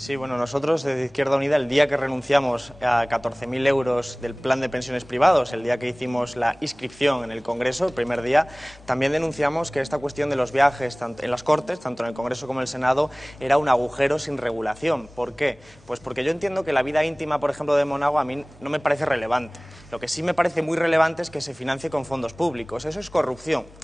Sí, bueno, nosotros desde Izquierda Unida, el día que renunciamos a 14.000 euros del plan de pensiones privados, el día que hicimos la inscripción en el Congreso, el primer día, también denunciamos que esta cuestión de los viajes en las Cortes, tanto en el Congreso como en el Senado, era un agujero sin regulación. ¿Por qué? Pues porque yo entiendo que la vida íntima, por ejemplo, de Monago a mí no me parece relevante. Lo que sí me parece muy relevante es que se financie con fondos públicos. Eso es corrupción,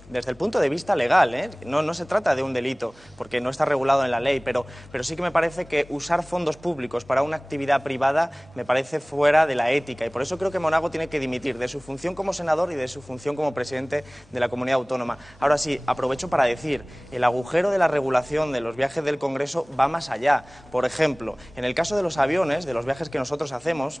desde el punto de vista legal. ¿eh? No, no se trata de un delito, porque no está regulado en la ley, pero, pero sí que me parece que fondos públicos para una actividad privada me parece fuera de la ética y por eso creo que Monago tiene que dimitir de su función como senador y de su función como presidente de la comunidad autónoma. Ahora sí, aprovecho para decir, el agujero de la regulación de los viajes del Congreso va más allá. Por ejemplo, en el caso de los aviones, de los viajes que nosotros hacemos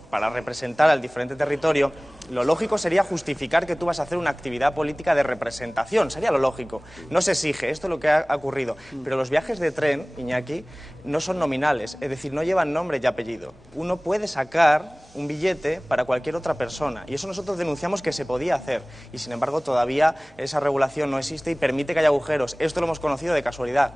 para representar al diferente territorio, lo lógico sería justificar que tú vas a hacer una actividad política de representación, sería lo lógico. No se exige, esto es lo que ha ocurrido. Pero los viajes de tren, Iñaki, no son nominales, es decir, no llevan nombre y apellido. Uno puede sacar un billete para cualquier otra persona y eso nosotros denunciamos que se podía hacer y sin embargo todavía esa regulación no existe y permite que haya agujeros. Esto lo hemos conocido de casualidad.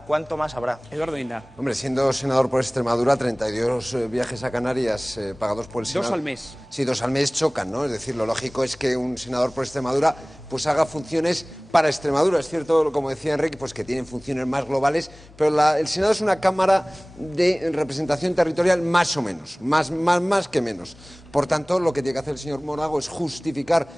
¿Cuánto más habrá? Eduardo Inda. Hombre, siendo senador por Extremadura, 32 eh, viajes a Canarias eh, pagados por el Senado. Dos al mes. Sí, dos al mes chocan, ¿no? Es decir, lo lógico es que un senador por Extremadura pues haga funciones para Extremadura. Es cierto, como decía Enrique, pues que tienen funciones más globales, pero el Senado es una Cámara de representación territorial más o menos, más, más, más que menos. Por tanto, lo que tiene que hacer el señor Monago es justificar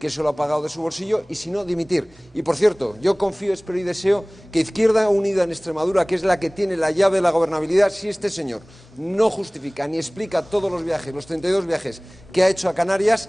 que eso lo ha pagado de su bolsillo y, si no, dimitir. Y, por cierto, yo confío, espero y deseo que Izquierda Unida en Extremadura, que es la que tiene la llave de la gobernabilidad, si este señor no justifica ni explica todos los viajes, los 32 viajes que ha hecho a Canarias,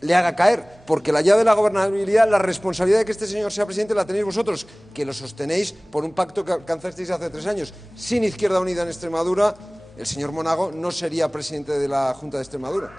le haga caer, porque la llave de la gobernabilidad, la responsabilidad de que este señor sea presidente la tenéis vosotros, que lo sostenéis por un pacto que alcanzasteis hace tres años. Sin Izquierda Unida en Extremadura, el señor Monago no sería presidente de la Junta de Extremadura.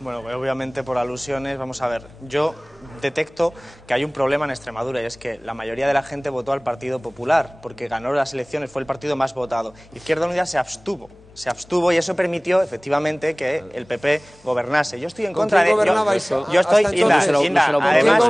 Bueno, obviamente por alusiones, vamos a ver, yo detecto que hay un problema en Extremadura y es que la mayoría de la gente votó al Partido Popular porque ganó las elecciones, fue el partido más votado. Izquierda Unida se abstuvo, se abstuvo y eso permitió efectivamente que el PP gobernase. Yo estoy en contra de yo, yo estoy Inda, Inda, además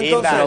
Inda,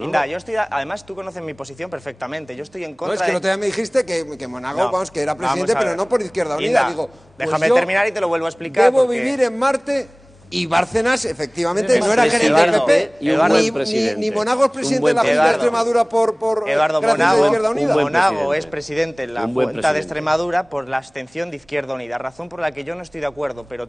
Inda, yo estoy además tú conoces mi posición perfectamente. Yo estoy en contra No, es que no te me dijiste que, que Monago, vamos, que era presidente, pero no por Izquierda Unida, digo, pues déjame terminar y te lo vuelvo a explicar. Debo vivir en Marte y Bárcenas, efectivamente, no era gerente del PP, ni, ni, Monago es presidente de la Junta de Extremadura por, por Eduardo Monago, Izquierda Unida. Monago es presidente de la Junta de Extremadura por la abstención de Izquierda Unida, razón por la que yo no estoy de acuerdo, pero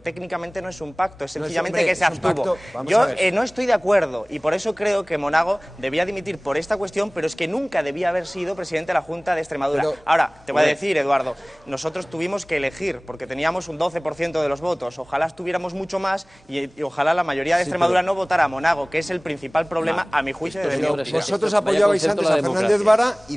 técnicamente no es un pacto, es sencillamente que se abstuvo. Yo eh, no estoy de acuerdo y por eso creo que Monago debía dimitir por esta cuestión, pero es que nunca debía haber sido presidente de la Junta de Extremadura. Ahora, te voy a decir, Eduardo, nosotros tuvimos que elegir porque teníamos un 12% de los votos, ojalá estuviéramos mucho más y, ojalá la mayoría de Extremadura no votara a Monago, que es el principal problema, a mi juicio, de Vosotros apoyabais antes a Fernández Vara y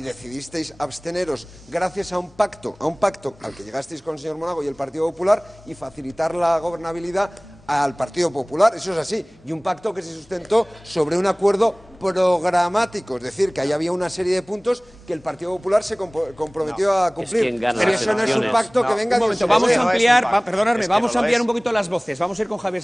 decidisteis absteneros gracias a un pacto, a un pacto al que llegasteis con el señor Monago y el Partido Popular y facilitar la gobernabilidad al Partido Popular, eso es así, y un pacto que se sustentó sobre un acuerdo programático, es decir, que ahí había una serie de puntos que el Partido Popular se comprometió a cumplir. Pero eso no es un pacto que venga... Un momento, vamos a ampliar, perdonadme, vamos a ampliar un poquito las voces, vamos a ir con Javier